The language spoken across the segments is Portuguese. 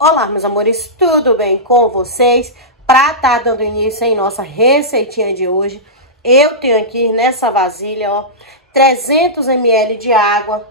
Olá, meus amores, tudo bem com vocês? Pra tá dando início em nossa receitinha de hoje, eu tenho aqui nessa vasilha, ó, 300 ml de água,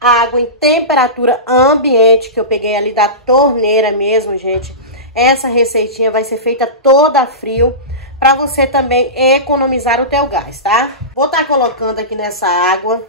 água em temperatura ambiente, que eu peguei ali da torneira mesmo, gente. Essa receitinha vai ser feita toda a frio, para você também economizar o teu gás, tá? Vou estar tá colocando aqui nessa água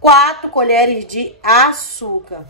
4 colheres de açúcar.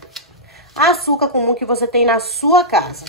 Açúcar comum que você tem na sua casa.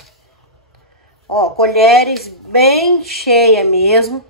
Ó, colheres bem cheia mesmo.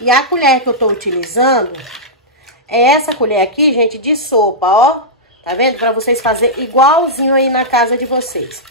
E a colher que eu tô utilizando é essa colher aqui, gente, de sopa, ó. Tá vendo? Pra vocês fazerem igualzinho aí na casa de vocês.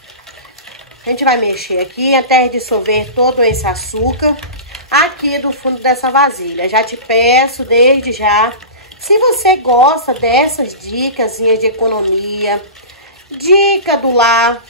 A gente vai mexer aqui até dissolver todo esse açúcar aqui do fundo dessa vasilha. Já te peço desde já, se você gosta dessas dicas de economia, dica do lar,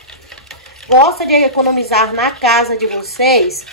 gosta de economizar na casa de vocês,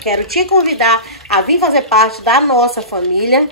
quero te convidar a vir fazer parte da nossa família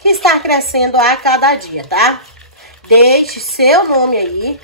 que está crescendo a cada dia, tá? Deixe seu nome aí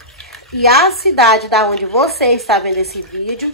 e a cidade da onde você está vendo esse vídeo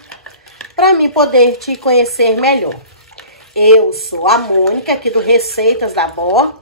para mim poder te conhecer melhor. Eu sou a Mônica aqui do Receitas da Bó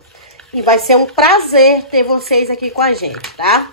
e vai ser um prazer ter vocês aqui com a gente, tá?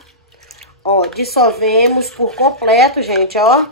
Ó, dissolvemos por completo, gente, ó.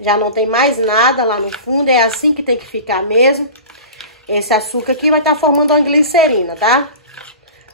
Já não tem mais nada lá no fundo, é assim que tem que ficar mesmo. Esse açúcar aqui vai estar tá formando uma glicerina, tá?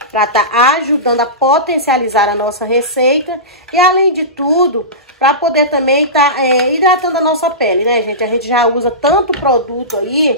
estar tá ajudando a potencializar a nossa receita e além de tudo, para poder também tá, é, hidratando a nossa pele, né, gente? A gente já usa tanto produto aí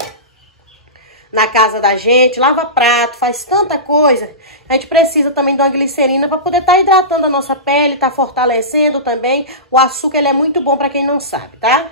na casa da gente, lava prato, faz tanta coisa. A gente precisa também de uma glicerina para poder estar tá hidratando a nossa pele, tá fortalecendo também. O açúcar ele é muito bom para quem não sabe, tá?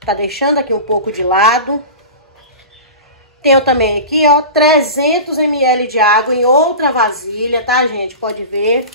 Tá deixando aqui um pouco de lado. Tenho também aqui, ó, 300 ml de água em outra vasilha, tá, gente? Pode ver.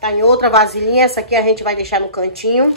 Tá em outra vasilhinha. Essa aqui a gente vai deixar no cantinho.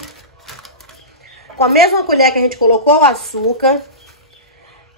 Com a mesma colher que a gente colocou o açúcar,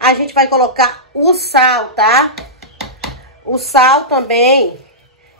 a gente vai colocar o sal, tá? O sal também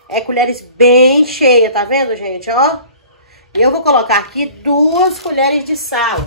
é colheres bem cheias, tá vendo, gente? Ó, eu vou colocar aqui duas colheres de sal.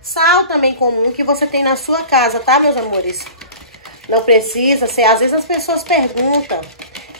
Sal também comum que você tem na sua casa, tá, meus amores? Não precisa ser. Às vezes as pessoas perguntam,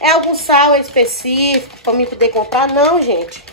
é algum sal específico para mim poder comprar? Não, gente.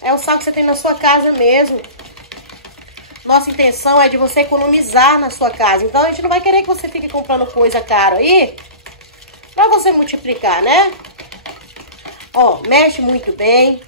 É o sal que você tem na sua casa mesmo. Nossa intenção é de você economizar na sua casa. Então a gente não vai querer que você fique comprando coisa cara aí para você multiplicar, né? Ó, mexe muito bem.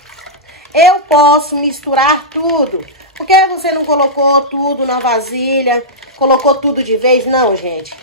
Eu posso misturar tudo. Por que você não colocou tudo na vasilha? Colocou tudo de vez? Não, gente.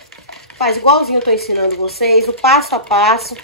Faz igualzinho eu tô ensinando vocês, o passo a passo.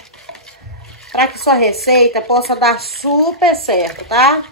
Pra que sua receita possa dar super certo, tá?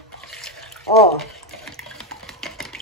Ó.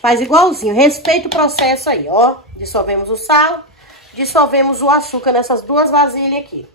Faz igualzinho. Respeita o processo aí, ó. Dissolvemos o sal. Dissolvemos o açúcar nessas duas vasilhas aqui.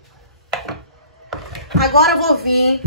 Agora eu vou vir,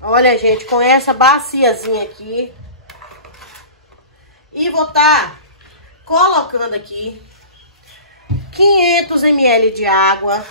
olha, gente, com essa baciazinha aqui. E vou tá colocando aqui 500 ml de água.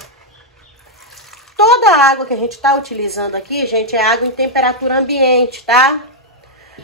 Toda a água que a gente tá utilizando aqui, gente, é água em temperatura ambiente, tá?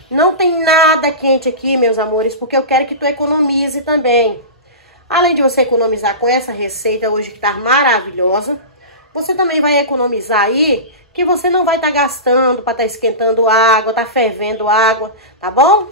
Não tem nada quente aqui, meus amores, porque eu quero que tu economize também. Além de você economizar com essa receita hoje que tá maravilhosa, você também vai economizar aí que você não vai estar tá gastando para estar tá esquentando água, tá fervendo água, tá bom?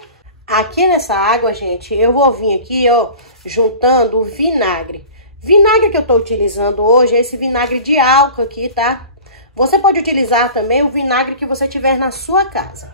Aqui nessa água, gente, eu vou vir aqui, ó, juntando o vinagre. Vinagre que eu tô utilizando hoje é esse vinagre de álcool aqui, tá? Você pode utilizar também o vinagre que você tiver na sua casa.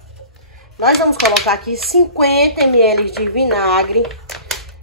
Nós vamos colocar aqui 50 ml de vinagre,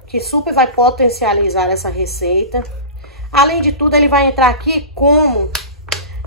que super vai potencializar essa receita. Além de tudo, ele vai entrar aqui como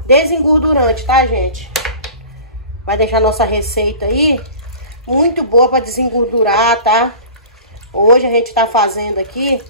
desengordurante, tá, gente? Vai deixar nossa receita aí muito boa para desengordurar, tá? Hoje a gente tá fazendo aqui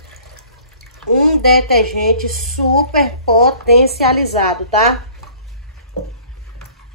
um detergente super potencializado, tá?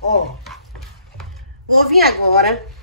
Ó, vou vir agora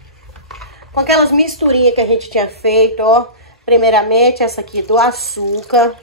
com aquelas misturinhas que a gente tinha feito, ó. Primeiramente, essa aqui do açúcar.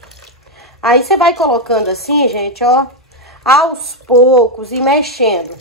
Aí, você vai colocando assim, gente, ó, aos poucos e mexendo.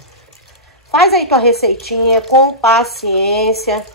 Faz aí tua receitinha com paciência.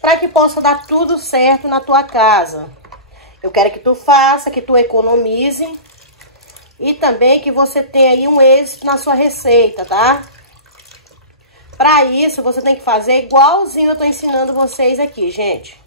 para que possa dar tudo certo na tua casa. Eu quero que tu faça, que tu economize e também que você tenha aí um êxito na sua receita, tá? Para isso, você tem que fazer igualzinho eu tô ensinando vocês aqui, gente.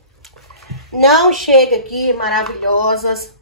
Não chega aqui maravilhosas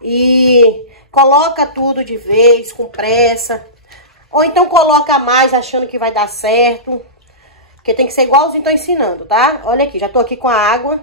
e coloca tudo de vez, com pressa. Ou então coloca mais achando que vai dar certo. Porque tem que ser igualzinho tô ensinando, tá? Olha aqui, já tô aqui com a água,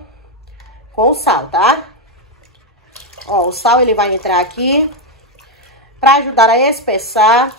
com o sal, tá? Ó, o sal ele vai entrar aqui para ajudar a espessar,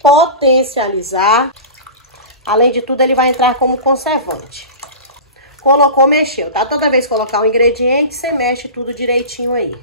potencializar. Além de tudo, ele vai entrar como conservante. Colocou, mexeu, tá? Toda vez que colocar um ingrediente, você mexe tudo direitinho aí.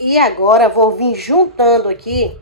E agora, vou vir juntando aqui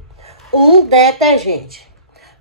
um detergente.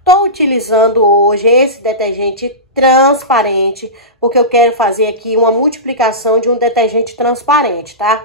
Tô utilizando hoje esse detergente transparente, porque eu quero fazer aqui uma multiplicação de um detergente transparente, tá?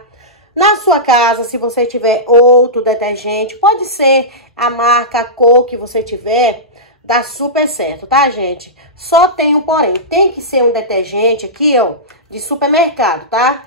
Na sua casa, se você tiver outro detergente, pode ser a marca, a cor que você tiver, dá super certo, tá, gente? Só tem um porém, tem que ser um detergente aqui, ó, de supermercado, tá?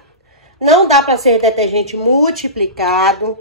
Não dá pra ser detergente multiplicado,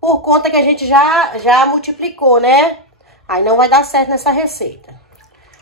por conta que a gente já, já multiplicou, né? Aí não vai dar certo nessa receita.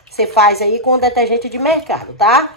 Você faz aí com detergente de mercado, tá?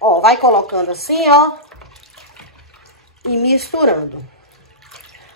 Ó, vai colocando assim, ó. E misturando.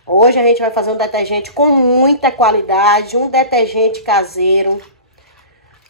Hoje a gente vai fazer um detergente com muita qualidade, um detergente caseiro.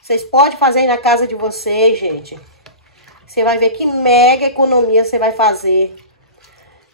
Vocês podem fazer na casa de vocês, gente. Você vai ver que mega economia você vai fazer.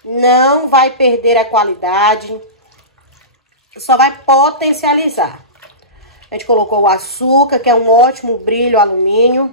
Não vai perder a qualidade. Só vai potencializar. A gente colocou o açúcar, que é um ótimo brilho alumínio.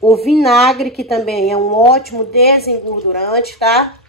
O vinagre, que também é um ótimo desengordurante, tá?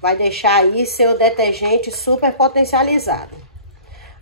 Vai deixar aí seu detergente super potencializado.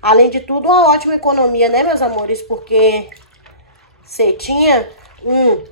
Além de tudo, uma ótima economia, né, meus amores? Porque você tinha um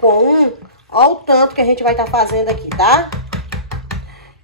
com um, olha o tanto que a gente vai estar tá fazendo aqui, tá?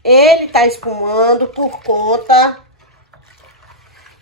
Ele tá espumando por conta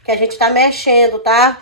que a gente tá mexendo, tá?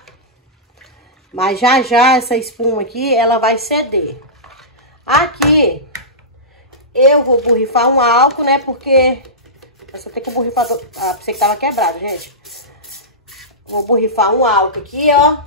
Mas já já essa espuma aqui, ela vai ceder. Aqui, eu vou borrifar um álcool, né? Porque... Só tenho que borrifar... Ah, pensei que tava quebrado, gente. Vou borrifar um álcool aqui, ó.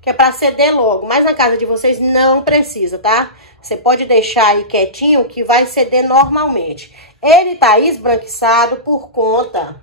Que é pra ceder logo. Mas na casa de vocês não precisa, tá? Você pode deixar aí quietinho que vai ceder normalmente. Ele tá esbranquiçado por conta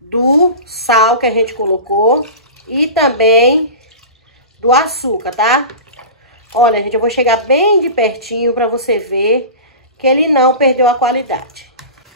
do sal que a gente colocou e também do açúcar, tá? Olha, gente, eu vou chegar bem de pertinho pra você ver que ele não perdeu a qualidade.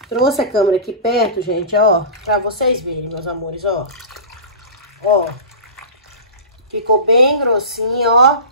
Trouxe a câmera aqui perto, gente, ó, pra vocês verem, meus amores, ó. Ó. Ficou bem grossinho, ó.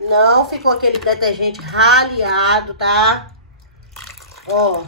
Não ficou aquele detergente raleado, tá? Ó.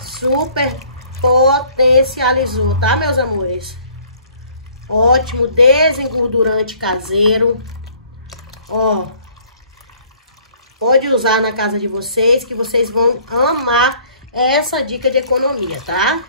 Super potencializou, tá, meus amores? Ótimo desengordurante caseiro. Ó. Pode usar na casa de vocês, que vocês vão amar essa dica de economia, tá?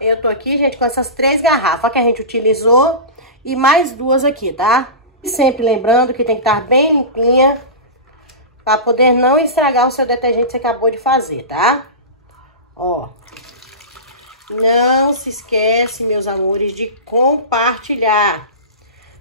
Eu tô aqui, gente, com essas três garrafas que a gente utilizou e mais duas aqui, tá? Sempre lembrando que tem que estar bem limpinha para poder não estragar o seu detergente que você acabou de fazer, tá? Ó. Não se esquece, meus amores, de compartilhar.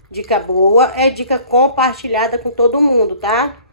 Dica boa é dica compartilhada com todo mundo, tá?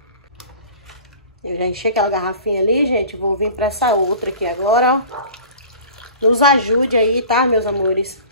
Eu já enchi aquela garrafinha ali, gente. Vou vir pra essa outra aqui agora, ó. Nos ajude aí, tá, meus amores?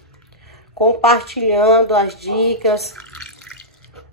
Compartilhando as dicas.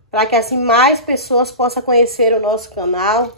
Para que assim mais pessoas possam conhecer o nosso canal.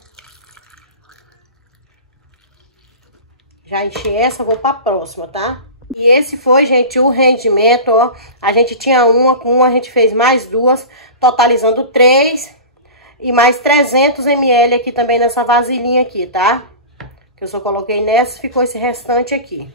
Já enchi essa, vou para a próxima, tá? E esse foi, gente, o rendimento, ó. A gente tinha uma, com uma a gente fez mais duas, totalizando três. E mais 300 ml aqui também nessa vasilhinha aqui, tá? Que eu só coloquei nessa, ficou esse restante aqui.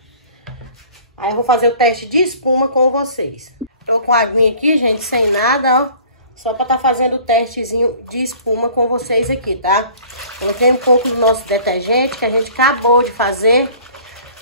Aí eu vou fazer o teste de espuma com vocês. Tô com a aguinha aqui, gente, sem nada, ó. Só pra tá fazendo o testezinho de espuma com vocês aqui, tá? Coloquei um pouco do nosso detergente que a gente acabou de fazer.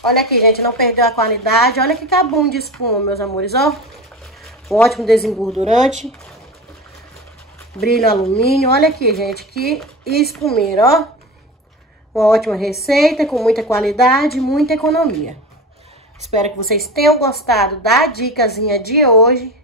Olha aqui, gente, não perdeu a qualidade. Olha que cabum de espuma, meus amores, ó. Um ótimo desengordurante. Brilho alumínio. Olha aqui, gente, que espumeira, ó. Uma ótima receita, com muita qualidade, muita economia. Espero que vocês tenham gostado da dicasinha de hoje.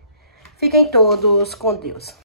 Fiquem todos com Deus.